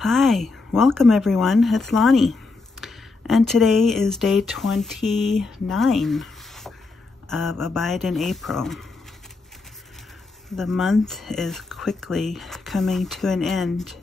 Hi, welcome everyone. It's Lonnie. And today is day 29 of Abide in April. The month is quickly coming to an end.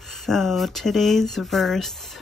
So today's verse,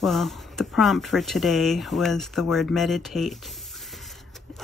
well, the prompt for today was the word meditate.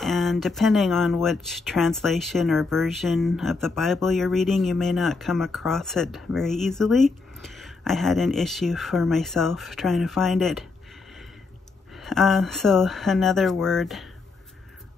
And depending on which translation or version of the Bible you're reading, you may not come across it very easily. I had an issue for myself trying to find it. Uh, so another word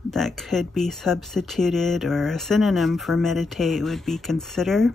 that could be substituted or a synonym for meditate would be consider.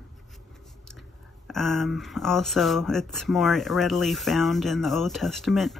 Um, also, it's more readily found in the Old Testament.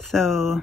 So,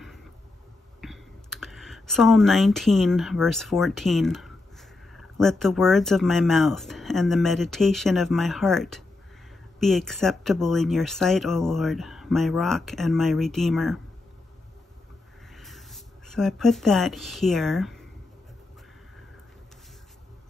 Psalm 19, verse 14 Let the words of my mouth and the meditation of my heart be acceptable in your sight, O Lord, my rock and my redeemer. So I put that here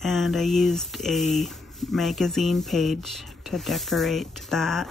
and I used a magazine page to decorate that.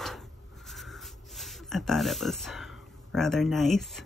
I thought it was rather nice.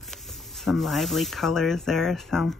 Some lively colors there. So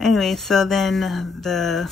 anyway, so then the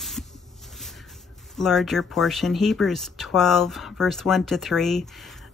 larger portion, Hebrews 12, verse 1 to 3.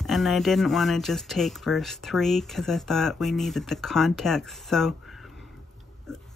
And I didn't want to just take verse 3 because I thought we needed the context. So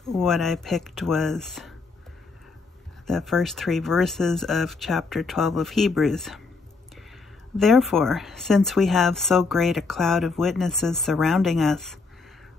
what I picked was the first three verses of chapter 12 of Hebrews. Therefore, since we have so great a cloud of witnesses surrounding us,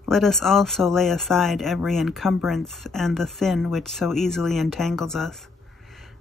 let us also lay aside every encumbrance and the sin which so easily entangles us,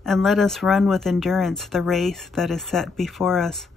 and let us run with endurance the race that is set before us,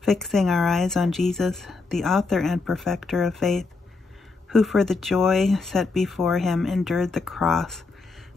fixing our eyes on Jesus, the author and perfecter of faith, who for the joy set before him endured the cross,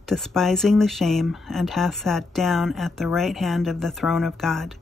despising the shame, and hath sat down at the right hand of the throne of God.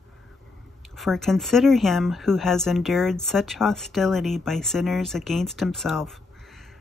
For consider him who has endured such hostility by sinners against himself,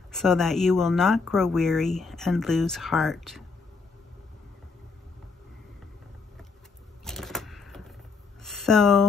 so that you will not grow weary and lose heart. So,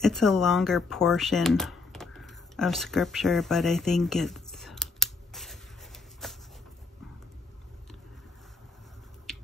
it's a longer portion of scripture, but I think it's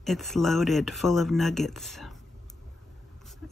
it's loaded full of nuggets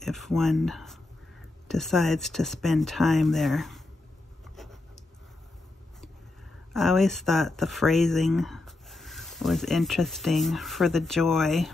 if one decides to spend time there. I always thought the phrasing was interesting for the joy.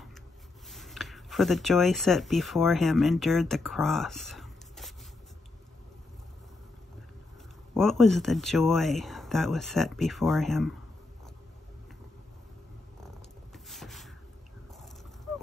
For the joy set before him endured the cross. What was the joy that was set before him?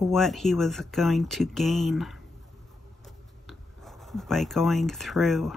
What he was going to gain by going through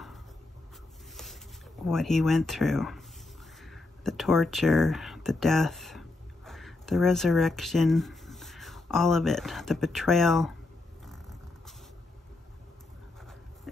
what he went through the torture, the death, the resurrection, all of it, the betrayal.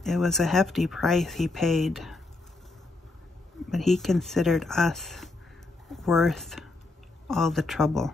It was a hefty price he paid but he considered us worth all the trouble.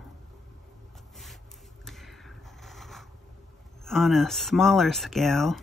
On a smaller scale,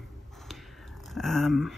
um,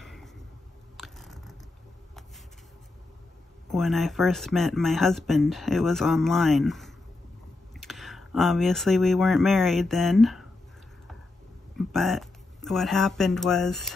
when I first met my husband, it was online. Obviously, we weren't married then, but what happened was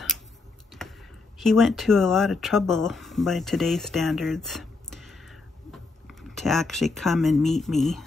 he went to a lot of trouble by today's standards to actually come and meet me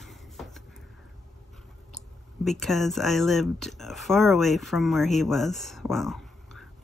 because I lived far away from where he was. Well,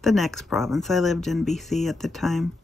the next province. I lived in BC at the time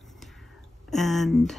and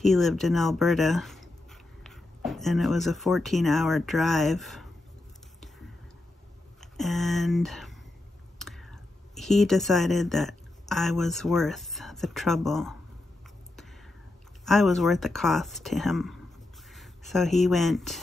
he lived in Alberta and it was a 14 hour drive and he decided that I was worth the trouble. I was worth the cost to him. So he went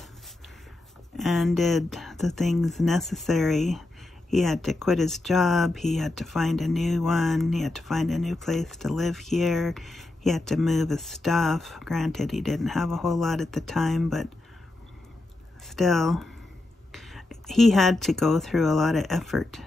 and did the things necessary he had to quit his job. He had to find a new one. He had to find a new place to live here. He had to move his stuff. Granted, he didn't have a whole lot at the time, but still, he had to go through a lot of effort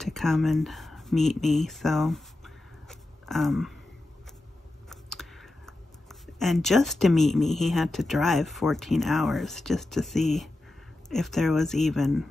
to come and meet me. So, um, and just to meet me, he had to drive 14 hours just to see if there was even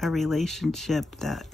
a relationship that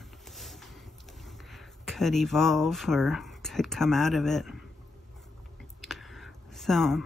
could evolve or could come out of it. So,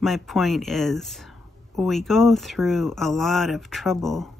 my point is, we go through a lot of trouble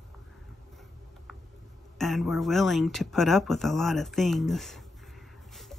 and we're willing to put up with a lot of things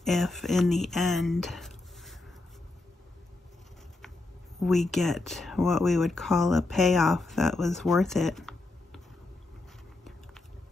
if in the end we get what we would call a payoff that was worth it.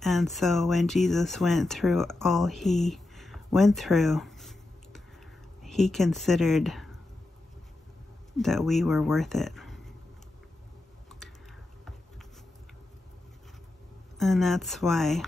And so when Jesus went through all he went through, he considered that we were worth it. And that's why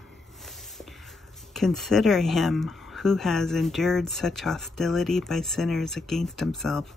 consider him who has endured such hostility by sinners against himself.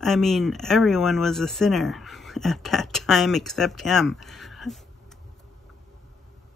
I mean, everyone was a sinner at that time except him.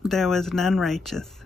There was none righteous.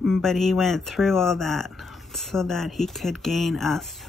But he went through all that so that he could gain us.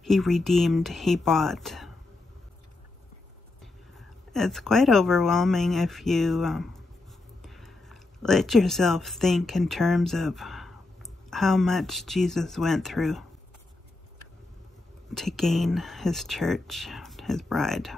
He redeemed, he bought. It's quite overwhelming if you um, let yourself think in terms of how much Jesus went through to gain his church, his bride.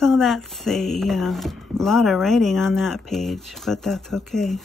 So that's a uh, lot of writing on that page, but that's okay.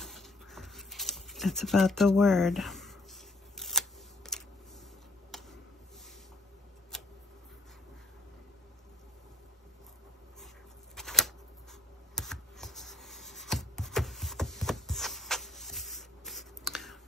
It's about the word.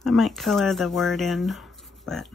I might color the word in, but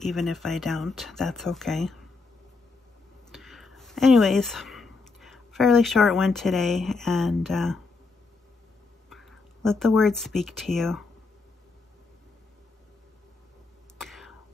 even if I don't, that's okay anyways, fairly short one today, and uh, let the words speak to you.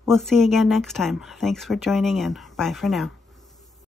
We'll see you again next time. Thanks for joining in. Bye for now.